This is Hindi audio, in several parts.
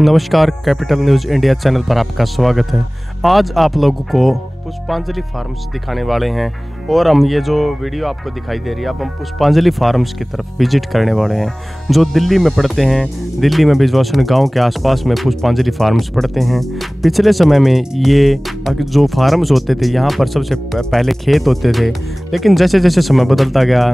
नमस्कार, कैपिटल न्यूज़ इंडिया चैनल पर आपका स्वागत है। आज आप लोगों को पुष्पांजलि फार्म्स दिखाने वाले हैं और हम ये जो वीडियो आपको दिखाई दे रही है, अब हम पुष्पांजलि फार्म्स की तरफ़ विज़िट करने वाले हैं। जो दिल्ली में पड़ते हैं, दिल्ली में बिजवासन गाँव के आसपास में पुष्पांजलि फार्म्स पड़ते हैं। पिछले समय में ये जो फार्म्स होते थे, यहाँ पर सबसे पहले खेत होते थे। लेकिन जैसे जैसे समय बदलता गया,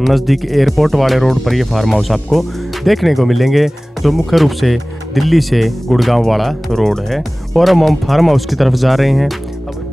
नज़दीक एयरपोर्ट वाले रोड पर ये फार्म हाउस आपको देखने को मिलेंगे, जो मुख्य रूप से दिल्ली से गुड़गांव वाला रोड है और हम फार्म हाउस की तरफ़ जा रहे हैं। अब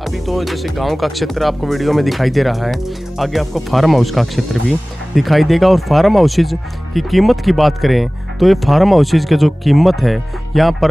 अभी तो जैसे गाँव का क्षेत्र आपको वीडियो में दिखाई दे रहा है, आगे आपको फार्म हाउस का क्षेत्र भी दिखाई देगा। और फार्म हाउसेज की कीमत की बात करें तो ये फार्म हाउसेज की जो कीमत है, यहाँ पर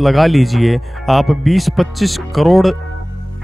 लगा लीजिए, आप 20-25 करोड़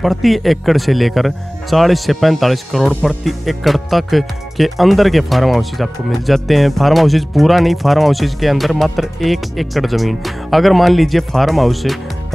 प्रति एकड़ से लेकर 40 से 45 करोड़ प्रति एकड़ तक के अंदर के फार्म हाउसेज आपको मिल जाते हैं। फार्म हाउसेज पूरा नहीं, फार्म हाउसेज के अंदर मात्र एक एकड़ ज़मीन। अगर मान लीजिए फार्म हाउस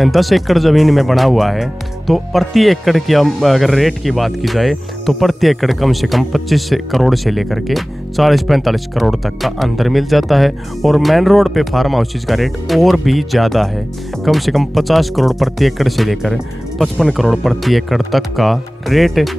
दस एकड़ ज़मीन में बना हुआ है तो प्रति एकड़ की अगर रेट की बात की जाए तो प्रति एकड़ कम से कम 25 करोड़ से लेकर के 40-45 करोड़ तक का अंदर मिल जाता है। और मेन रोड पे फार्म हाउसेज का रेट और भी ज़्यादा है। कम से कम 50 करोड़ प्रति एकड़ से लेकर 55 करोड़ प्रति एकड़ तक का रेट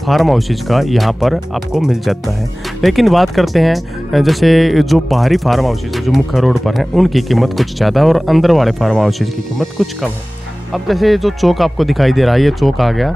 फार्म हाउसेज का यहाँ पर आपको मिल जाता है। लेकिन बात करते हैं, जैसे जो बाहरी फार्म हाउसेज जो मुख्य रोड पर हैं, उनकी कीमत कुछ ज़्यादा और अंदर वाले फार्म हाउसेज की कीमत कुछ कम है। अब जैसे जो चौक आपको दिखाई दे रहा है, ये चौक आ गया।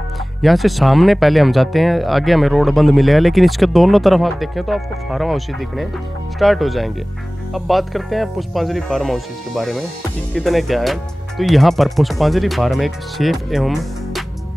यहाँ से सामने पहले हम जाते हैं, आगे हमें रोड बंद मिलेगा, लेकिन इसके दोनों तरफ़ आप देखें तो आपको फार्म हाउसेज दिखने स्टार्ट हो जाएँगे। अब बात करते हैं पुष्पांजलि फार्म हाउसेज के बारे में, कि कितने क्या है। तो यहाँ पर पुष्पांजलि फार्म एक सेफ़ एवं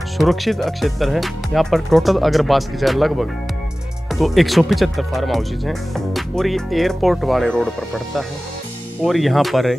सुरक्षित क्षेत्र है। यहाँ पर टोटल अगर बात की जाए लगभग तो एक सौ पिचहत्तर फार्म हाउसेज हैं और ये एयरपोर्ट वाले रोड पर पड़ता है। और यहाँ पर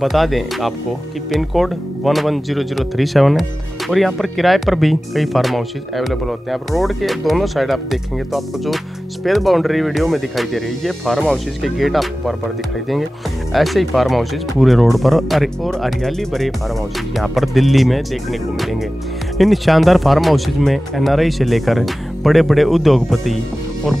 बता दें आपको कि pin code one one zero zero three seven है। और यहाँ पर किराए पर भी कई फार्म हाउसेज अवेलेबल होते हैं। आप रोड के दोनों साइड आप देखेंगे तो आपको जो स्पेस बाउंड्री वीडियो में दिखाई दे रही है, ये फार्म हाउसेज के गेट आपको पर पर दिखाई देंगे। ऐसे ही फार्म हाउसेज पूरे रोड पर और हरियाली भरे फार्म हाउसेज यहाँ पर दिल्ली में देखने को मिलेंगे। इन शानदार फार्म हाउसेज में एनआरआई से लेकर बड़े बड़े उद्योगपति और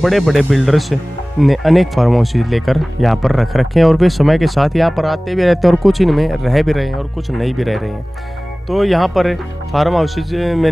बड़े बड़े बिल्डर्स ने अनेक फार्म हाउसेज लेकर यहाँ पर रख रखे हैं और वे समय के साथ यहाँ पर आते भी रहते हैं और कुछ इनमें रह भी रहे हैं और कुछ नहीं भी रह रहे हैं। तो यहाँ पर फार्म हाउसेज में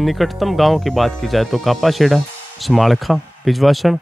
निकटतम गाँव की बात की जाए तो कापाशेड़ा समाड़खा बिजवासन,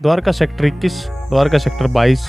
द्वारका सेक्टर इक्कीस, द्वारका सेक्टर बाईस,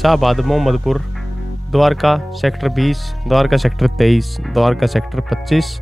शाहबाद, मोहम्मदपुर, द्वारका सेक्टर बीस, द्वारका सेक्टर तेईस, द्वारका सेक्टर पच्चीस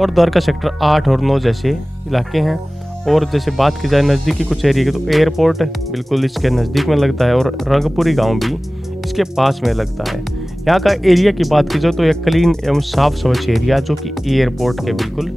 और द्वारका सेक्टर आठ और नौ जैसे इलाके हैं। और जैसे बात की जाए नज़दीकी कुछ एरिया की तो एयरपोर्ट बिल्कुल इसके नज़दीक में लगता है और रंगपुरी गाँव भी इसके पास में लगता है। यहाँ का एरिया की बात की जाए तो एक क्लीन एवं साफ़ स्वच्छ एरिया जो कि एयरपोर्ट के बिल्कुल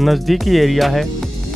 नज़दीकी एरिया है,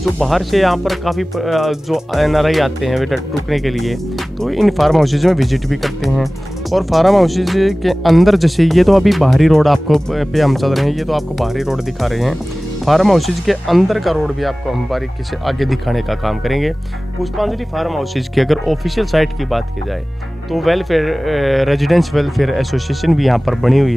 जो बाहर से यहाँ पर काफ़ी जो एनआरआई आते हैं रुकने के लिए तो इन फार्म हाउसेज में विज़िट भी करते हैं। और फार्म हाउसेज के अंदर जैसे ये तो अभी बाहरी रोड आपको पे हम चल रहे हैं, ये तो आपको बाहरी रोड दिखा रहे हैं। फार्म हाउसेज के अंदर का रोड भी आपको हम बारीकी से आगे दिखाने का काम करेंगे। पुष्पांजलि फार्म हाउसेज की अगर ऑफिशियल साइट की बात की जाए तो वेलफेयर रेजिडेंस वेलफेयर एसोसिएशन भी यहाँ पर बनी हुई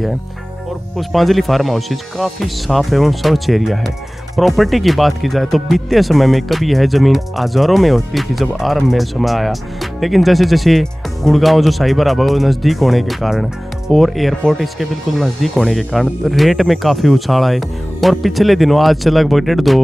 है। और पुष्पांजलि फार्म हाउसेज काफ़ी साफ़ एवं स्वच्छ एरिया है। प्रॉपर्टी की बात की जाए तो बीते समय में कभी यह ज़मीन हज़ारों में होती थी जब आरंभ में समय आया। लेकिन जैसे जैसे गुड़गांव जो साइबर अब नज़दीक होने के कारण और एयरपोर्ट इसके बिल्कुल नज़दीक होने के कारण रेट में काफ़ी उछाल आए और पिछले दिनों, आज से लगभग डेढ़ दो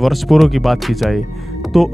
वर्ष पूर्व की बात की जाए तो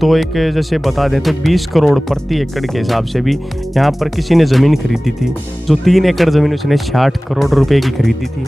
तो एक जैसे बता दें तो 20 करोड़ प्रति एकड़ के हिसाब से भी यहाँ पर किसी ने ज़मीन खरीदी थी, जो तीन एकड़ ज़मीन उसने 60 करोड़ रुपए की खरीदी थी।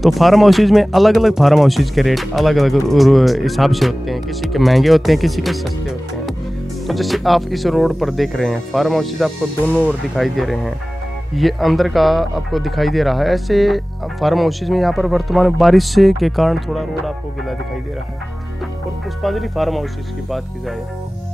तो फार्म हाउसेज में अलग अलग फार्म हाउसेज के रेट अलग अलग हिसाब से होते हैं, किसी के महँगे होते हैं, किसी के सस्ते होते हैं। तो जैसे आप इस रोड पर देख रहे हैं फार्म हाउसेज आपको दोनों ओर दिखाई दे रहे हैं। ये अंदर का आपको दिखाई दे रहा है। ऐसे फार्म हाउसेज में यहाँ पर वर्तमान बारिश के कारण थोड़ा रोड आपको गिला दिखाई दे रहा है। और पुष्पांजलि फार्म हाउसेज की बात की जाए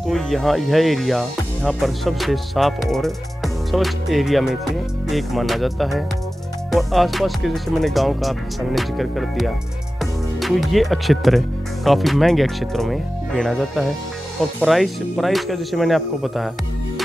तो यहाँ यह एरिया यहाँ पर सबसे साफ़ और स्वच्छ एरिया में से एक माना जाता है। और आसपास के, जैसे मैंने गाँव का आपके सामने ज़िक्र कर दिया तो ये अक्षेत्र काफ़ी महँगे क्षेत्रों में गिना जाता है। और प्राइस प्राइस का जैसे मैंने आपको बताया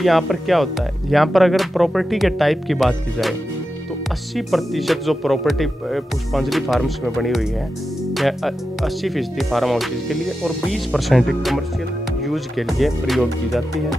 यहाँ पर क्या होता है? यहाँ पर अगर प्रॉपर्टी के टाइप की बात की जाए तो 80 प्रतिशत जो प्रॉपर्टी पुष्पांजलि फार्म्स में बनी हुई है अस्सी फ़ीसदी फार्म हाउसेज के लिए और 20 परसेंट कमर्शियल यूज़ के लिए प्रयोग की जाती है।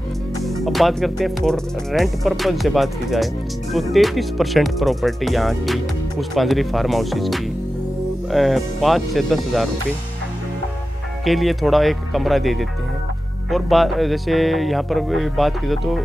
अब बात करते हैं फॉर रेंट पर्पज से बात की जाए तो 33 परसेंट प्रॉपर्टी यहाँ की पुष्पांजलि फार्म हाउसेज की पाँच से दस हज़ार रुपये के लिए थोड़ा एक कमरा दे देते हैं। और बात जैसे यहाँ पर बात की जाए तो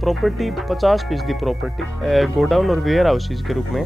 प्रॉपर्टी पचास फ़ीसदी प्रॉपर्टी गोडाउन और वेयर हाउसेज के रूप में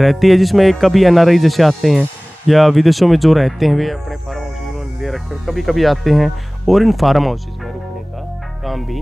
रहती है, जिसमें कभी एनआरआई जैसे आते हैं, या विदेशों में जो रहते हैं, वे अपने फार्म हाउस ले रखे कभी कभी आते हैं, और इन फार्म हाउसेज में रुकने का काम भी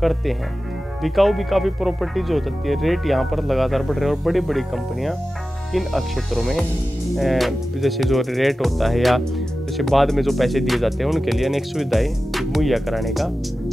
करते हैं। बिकाऊ भी काफ़ी प्रॉपर्टी जो होती है रेट यहाँ पर लगातार बढ़ रहे हैं, और बड़ी बड़ी कंपनियाँ इन क्षेत्रों में जैसे जो रेट होता है, या जैसे बाद में जो पैसे दिए जाते हैं, उनके लिए अनेक सुविधाएँ मुहैया कराने का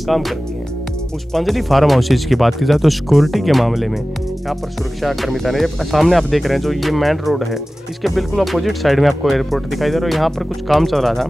काम करती हैं। उस पंजली फार्म हाउसेज की बात की जाए तो सिक्योरिटी के मामले में यहाँ पर सुरक्षा कर्मी तैनात सामने आप देख रहे हैं जो ये मेन रोड है, इसके बिल्कुल अपोजिट साइड में आपको एयरपोर्ट दिखाई दे रहा है यहाँ पर कुछ काम चल रहा था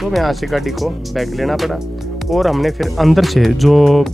तो मैं यहाँ से गाड़ी को बैग लेना पड़ा और हमने फिर अंदर से जो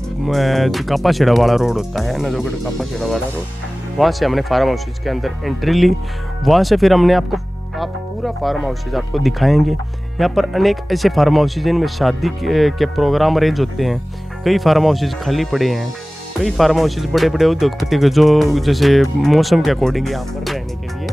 कापा छेड़ा वाला रोड होता है, नजोगढ़ कापा छेड़ा वाला रोड, वहाँ से हमने फार्म हाउसेज के अंदर एंट्री ली, वहाँ से फिर हमने आपको आप पूरा फार्म हाउसेज आपको दिखाएँगे। यहाँ पर अनेक ऐसे फार्म हाउसेज जिनमें शादी के प्रोग्राम अरेंज होते हैं। कई फार्म हाउसेज खाली पड़े हैं। कई फार्म हाउसेज बड़े बड़े उद्योगपति के जो, जैसे मौसम के अकॉर्डिंग यहाँ पर रहने के लिए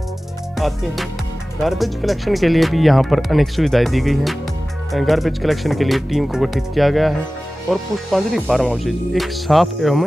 आते हैं। गार्बेज कलेक्शन के लिए भी यहाँ पर अनेक सुविधाएँ दी गई हैं। गार्बेज कलेक्शन के लिए टीम को गठित किया गया है। और पुष्पांजलि फार्म हाउसेज एक साफ़ एवं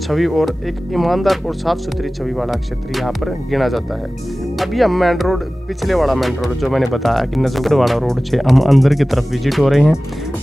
छवि और एक ईमानदार और साफ़ सुथरी छवि वाला क्षेत्र यहाँ पर गिना जाता है। अभी हम मेन रोड पिछले वाला मेन रोड जो मैंने बताया कि नजफगढ़ वाला रोड से हम अंदर की तरफ़ विज़िट हो रहे हैं।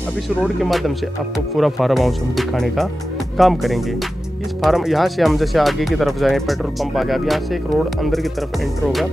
अब इस रोड के माध्यम से आपको पूरा फार्म हाउस हम दिखाने का काम करेंगे। इस फार्म यहाँ से हम जैसे आगे की तरफ़ जाएँ पेट्रोल पंप आ गया। अब यहाँ से एक रोड अंदर की तरफ़ एंटर होगा।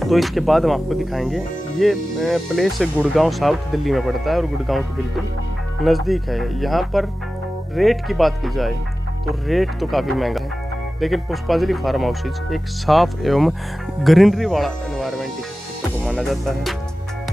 तो इसके बाद हम आपको दिखाएँगे। ये प्लेस गुड़गांव साउथ दिल्ली में पड़ता है और गुड़गांव के बिल्कुल नज़दीक है। यहाँ पर रेट की बात की जाए तो रेट तो काफ़ी महँगा है, लेकिन पुष्पांजलि फार्म हाउसेज एक साफ़ एवं ग्रीनरी वाला एनवायरमेंट को माना जाता है।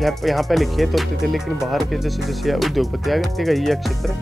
यहाँ पर यहाँ पहले खेत होते थे, लेकिन बाहर के जैसे जैसे उद्योगपति आ गए थे यह क्षेत्र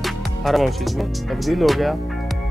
फार्म हाउसेज में तब्दील हो गया।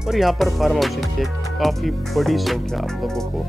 और यहाँ पर फार्म हाउसेज की काफ़ी बड़ी संख्या आप लोगों को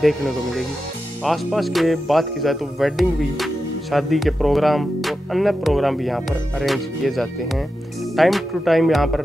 देखने को मिलेगी। आसपास के बात की जाए तो वेडिंग भी, शादी के प्रोग्राम और अन्य प्रोग्राम भी यहाँ पर अरेंज किए जाते हैं। टाइम टू टाइम यहाँ पर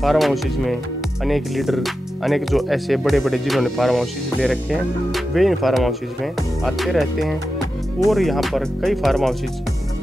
फार्म हाउसेज में अनेक लीडर, अनेक जो ऐसे बड़े बड़े जिन्होंने फार्म हाउसेज ले रखे हैं, वे इन फार्म हाउसेज में आते रहते हैं और यहाँ पर कई फार्म हाउसेज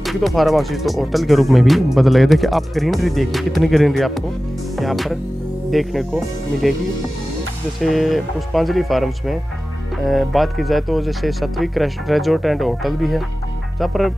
एक तो फार्म हाउसेज तो होटल के रूप में भी बदल गए। देखिए, आप ग्रीनरी देखिए, कितनी ग्रीनरी आपको यहाँ पर देखने को मिलेगी। जैसे पुष्पांजलि फार्म्स में बात की जाए तो जैसे सत्विक रेजोर्ट एंड होटल भी है। जहाँ पर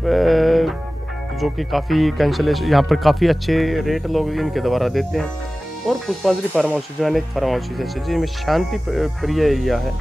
जो कि काफ़ी कैंसलेशन यहाँ पर काफ़ी अच्छे रेट लोग इनके द्वारा देते हैं। और पुष्पांजलि फार्म हाउस जो अनेक फार्म हाउस ऐसे जिनमें शांति प्रिय एरिया है।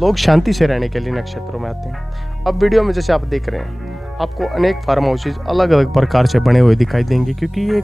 लोग शांति से रहने के लिए नक्षत्रों में आते हैं। अब वीडियो में जैसे आप देख रहे हैं, आपको अनेक फार्म हाउसेज अलग अलग प्रकार से बने हुए दिखाई देंगे, क्योंकि ये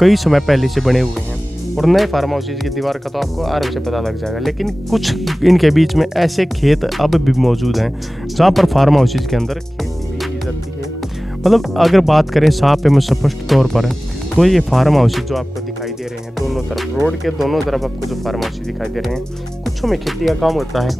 कई समय पहले से बने हुए हैं। और नए फार्म हाउसेज की दीवार का तो आपको आराम से पता लग जाएगा, लेकिन कुछ इनके बीच में ऐसे खेत अब भी मौजूद हैं, जहाँ पर फार्म हाउसेज के अंदर खेती भी की जाती है। मतलब अगर बात करें साफ़ एवं स्पष्ट तौर पर तो ये फार्म हाउस जो आपको दिखाई दे रहे हैं, दोनों तरफ़ रोड के, दोनों तरफ़ आपको जो फार्म हाउस दिखाई दे रहे हैं। कुछों में खेती का काम होता है,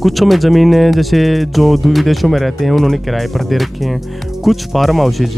कुछों में ज़मीनें जैसे जो विदेशों में रहते हैं, उन्होंने किराए पर दे रखे हैं। कुछ फार्म हाउसेज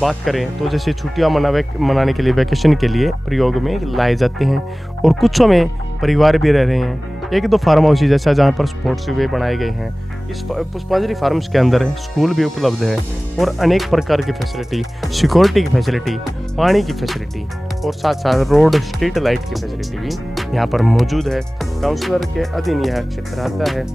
बात करें तो जैसे छुट्टियाँ मना मनाने के लिए वैकेशन के लिए प्रयोग में लाए जाते हैं। और कुछों में परिवार भी रह रहे हैं। एक दो फार्म हाउसेज जैसा जहाँ पर स्पोर्ट्स वे बनाए गए हैं। इस पुष्पांजलि फार्म्स के अंदर स्कूल भी उपलब्ध है और अनेक प्रकार की फैसिलिटी, सिक्योरिटी की फैसिलिटी, पानी की फैसिलिटी और साथ साथ रोड, स्ट्रीट लाइट की फैसिलिटी भी यहाँ पर मौजूद है। काउंसलर के अधीन यह क्षेत्र आता है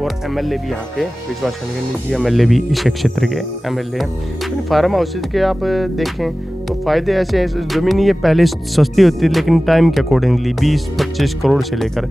और एमएलए भी यहाँ के विश्वास निजी एमएलए भी इस क्षेत्र के एमएलए हैं। फार्म हाउसेज के आप देखें तो फ़ायदे ऐसे हैं, ज़मीन ये पहले सस्ती होती थी, लेकिन टाइम के अकॉर्डिंगली 20-25 करोड़ से लेकर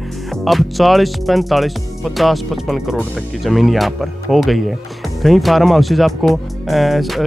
अब 40 पैंतालीस, पचास, पचपन करोड़ तक की ज़मीन यहाँ पर हो गई है। कहीं फार्म हाउसेज आपको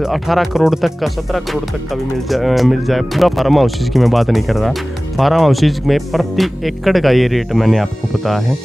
18 करोड़ तक का 17 करोड़ तक का भी मिल जाए मिल जाए। पूरा फार्म हाउसेज की मैं बात नहीं कर रहा। फार्म हाउसेज में प्रति एकड़ का ये रेट मैंने आपको बताया है।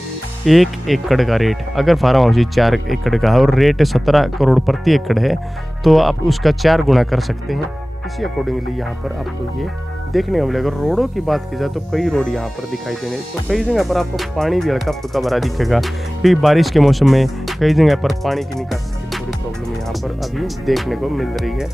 एक एकड़ का रेट अगर फार्म हाउस चार एकड़ का है और रेट सत्रह करोड़ प्रति एकड़ है तो आप उसका चार गुना कर सकते हैं। इसी अकॉर्डिंगली यहाँ पर आपको ये देखने को मिलेगा। रोडों की बात की जाए तो कई रोड यहाँ पर दिखाई देने तो कई जगह पर आपको पानी भी हल्का फुल्का भरा दिखेगा। क्योंकि बारिश के मौसम में कई जगह पर पानी की निकासी की थोड़ी प्रॉब्लम यहाँ पर अभी देखने को मिल रही है।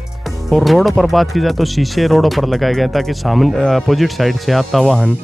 और रोडों पर बात की जाए तो शीशे रोडों पर लगाए गए ताकि सामने अपोजिट साइड से आता वाहन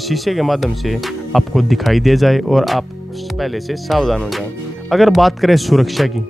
शीशे के माध्यम से आपको दिखाई दे जाए और आप पहले से सावधान हो जाए। अगर बात करें सुरक्षा की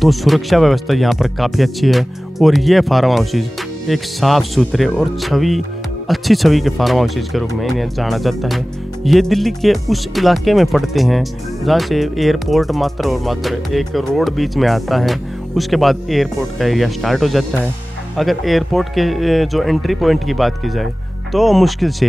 तो सुरक्षा व्यवस्था यहाँ पर काफ़ी अच्छी है और ये फार्म हाउसेज एक साफ़ सुथरे और छवि, अच्छी छवि के फार्म हाउसेज के रूप में इन्हें जाना जाता है। ये दिल्ली के उस इलाके में पड़ते हैं जहाँ से एयरपोर्ट मात्र और मात्र एक रोड बीच में आता है। उसके बाद एयरपोर्ट का एरिया स्टार्ट हो जाता है। अगर एयरपोर्ट के जो एंट्री पॉइंट की बात की जाए तो मुश्किल से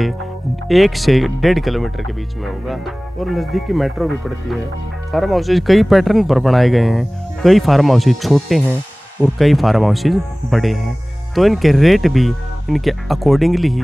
एक से डेढ़ किलोमीटर के बीच में होगा। और नज़दीकी मेट्रो भी पड़ती है। फार्म हाउसेज कई पैटर्न पर बनाए गए हैं। कई फार्म हाउसेज छोटे हैं और कई फार्म हाउसेज बड़े हैं। तो इनके रेट भी इनके अकॉर्डिंगली ही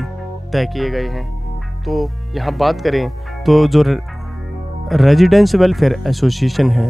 तय किए गए हैं। तो यहाँ बात करें तो जो रेजिडेंस वेलफेयर एसोसिएशन है,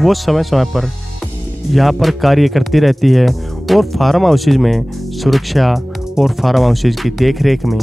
वो समय समय पर यहाँ पर कार्य करती रहती है और फार्म हाउसेज में सुरक्षा और फार्म हाउसेज की देखरेख में,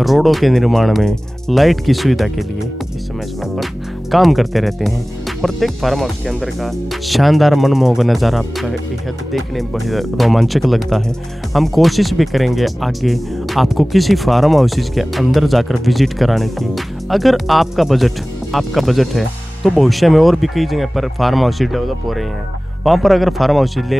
रोडों के निर्माण में, लाइट की सुविधा के लिए इस समय समय पर काम करते रहते हैं। प्रत्येक फार्म हाउस के अंदर का शानदार मनमोहक नज़ारा बेहद देखने में बहुत रोमांचक लगता है। हम कोशिश भी करेंगे आगे आपको किसी फार्म हाउसेज के अंदर जाकर विज़िट कराने की। अगर आपका बजट आपका बजट है तो भविष्य में और भी कई जगह पर फार्म हाउस डेवलप हो रहे हैं। वहाँ पर अगर फार्म हाउस ले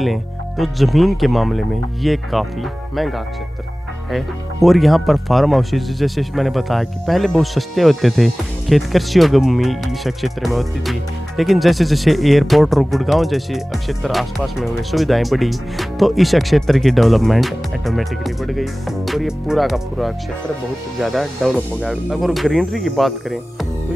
लें तो ज़मीन के मामले में ये काफ़ी महँगा क्षेत्र है। और यहाँ पर फार्म हाउसेज जैसे मैंने बताया कि पहले बहुत सस्ते होते थे, खेत कृषि और भूमि इस क्षेत्र में होती थी। लेकिन जैसे जैसे एयरपोर्ट और गुड़गांव जैसे क्षेत्र आसपास में हुए, सुविधाएँ बढ़ी तो इस क्षेत्र की डेवलपमेंट ऑटोमेटिकली बढ़ गई। और ये पूरा का पूरा क्षेत्र बहुत ज़्यादा डेवलप हो गया। अगर ग्रीनरी की बात करें तो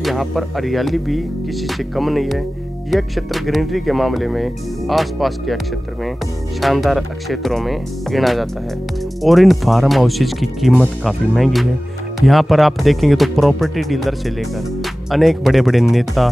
यहाँ पर हरियाली भी किसी से कम नहीं है। यह क्षेत्र ग्रीनरी के मामले में आसपास के क्षेत्र में शानदार क्षेत्रों में गिना जाता है। और इन फार्म हाउसेज की कीमत काफ़ी महँगी है। यहाँ पर आप देखेंगे तो प्रॉपर्टी डीलर से लेकर अनेक बड़े बड़े नेता,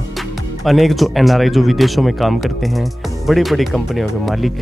अनेक जो एनआरआई जो विदेशों में काम करते हैं बड़ी बड़ी कंपनियों के मालिक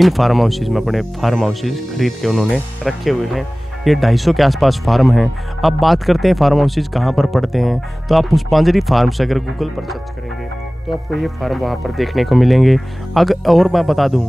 इन फार्म हाउसेज में अपने फार्म हाउसेज खरीद के उन्होंने रखे हुए हैं। ये 250 के आसपास फार्म हैं। अब बात करते हैं फार्म हाउसेज कहाँ पर पड़ते हैं तो आप पुष्पांजलि से अगर गूगल पर सर्च करेंगे तो आपको ये फार्म वहाँ पर देखने को मिलेंगे। अगर और मैं बता दूँ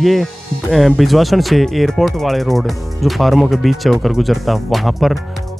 ये बिजवासन से एयरपोर्ट वाले रोड, जो फार्मों के बीच से होकर गुजरता वहाँ पर,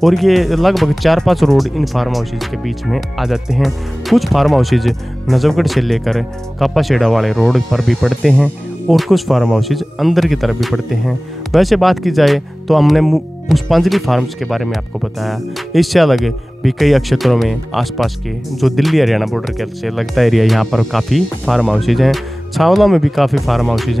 और ये लगभग चार पाँच रोड इन फार्म हाउसेज के बीच में आ जाते हैं। कुछ फार्म हाउसेज नजफगढ़ से लेकर कापाशेड़ा वाले रोड पर भी पड़ते हैं, और कुछ फार्म हाउसेज अंदर की तरफ़ भी पड़ते हैं। वैसे बात की जाए तो हमने पुष्पांजलि फार्म्स के बारे में आपको बताया। इससे अलग भी कई क्षेत्रों में आसपास के जो दिल्ली, हरियाणा बॉर्डर के से लगता एरिया यहाँ पर काफ़ी फार्म हाउसेज हैं। छावला में भी काफ़ी फार्म हाउसेज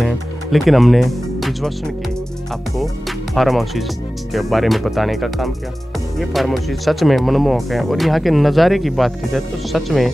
हैं, लेकिन हमने विश्वासन के आपको फार्म हाउसेज के बारे में बताने का काम किया। ये फार्म हाउसेज सच में मनमोहक हैं और यहाँ के नज़ारे की बात की जाए तो सच में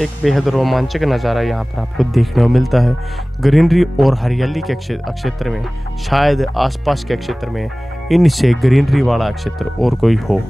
एक बेहद रोमांचक नज़ारा यहाँ पर आपको देखने को मिलता है। ग्रीनरी और हरियाली के क्षेत्र में, शायद आसपास के क्षेत्र में इनसे ग्रीनरी वाला क्षेत्र और कोई हो।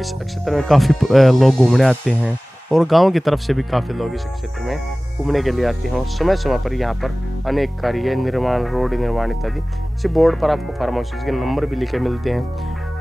इस क्षेत्र में काफ़ी लोग घूमने आते हैं और गाँव की तरफ़ से भी काफ़ी लोग इस क्षेत्र में घूमने के लिए आते हैं और समय समय पर यहाँ पर अनेक कार्य निर्माण, रोड निर्माण इत्यादि। इसी बोर्ड पर आपको फार्म हाउसेज के नंबर भी लिखे मिलते हैं।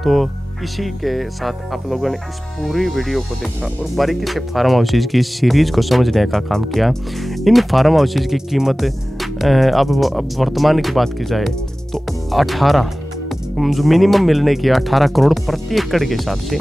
तो इसी के साथ आप लोगों ने इस पूरी वीडियो को देखा और बारीकी से फार्म हाउसेज की सीरीज़ को समझने का काम किया। इन फार्म हाउसेज की कीमत अब वर्तमान की बात की जाए तो 18 जो मिनिमम मिलने की 18 करोड़ प्रति एकड़ के हिसाब से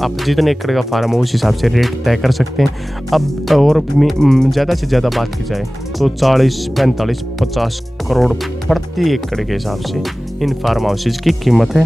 आप जितने एकड़ का फार्म हो उस हिसाब से रेट तय कर सकते हैं। अब और ज़्यादा से ज़्यादा बात की जाए तो 40 पैंतालीस 50 करोड़ प्रति एकड़ के हिसाब से इन फार्म हाउसेज की कीमत है।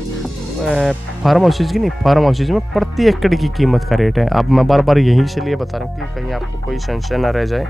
फार्म हाउसेज की नहीं, फार्म हाउसेज में प्रति एकड़ की कीमत का रेट है। अब मैं बार बार यही इसलिए बता रहा हूँ कि कहीं आपको कोई संशय ना रह जाए।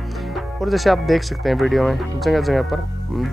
और जैसे आप देख सकते हैं वीडियो में जगह जगह पर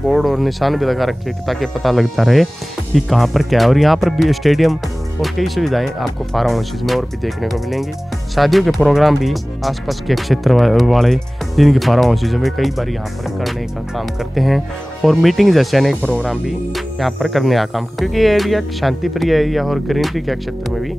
बोर्ड और निशान भी लगा रखे ताकि पता लगता रहे कि कहाँ पर क्या है। और यहाँ पर भी स्टेडियम और कई सुविधाएँ आपको फार्म हाउसेज में और भी देखने को मिलेंगी। शादियों के प्रोग्राम भी आसपास के क्षेत्र वाले जिनके फार्म हाउसेज में कई बार यहाँ पर करने का काम करते हैं और मीटिंग जैसे अनेक प्रोग्राम भी यहाँ पर करने का काम क्योंकि ये एरिया शांति प्रिय एरिया और ग्रीनरी के क्षेत्र में भी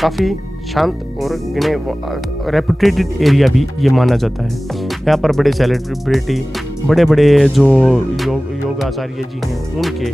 काफ़ी शांत और गिने रेपुटेटेड एरिया भी ये माना जाता है। यहाँ पर बड़े सेलिब्रिटी बड़े बड़े जो योग योगाचार्य जी हैं, उनके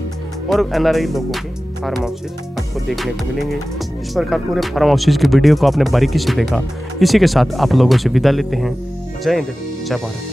और एनआरआई लोगों के फार्म हाउसेज आपको देखने को मिलेंगे। इस प्रकार पूरे फार्म हाउसेज की वीडियो को आपने बारीकी से देखा। इसी के साथ आप लोगों से विदा लेते हैं। जय हिंद, जय भारत।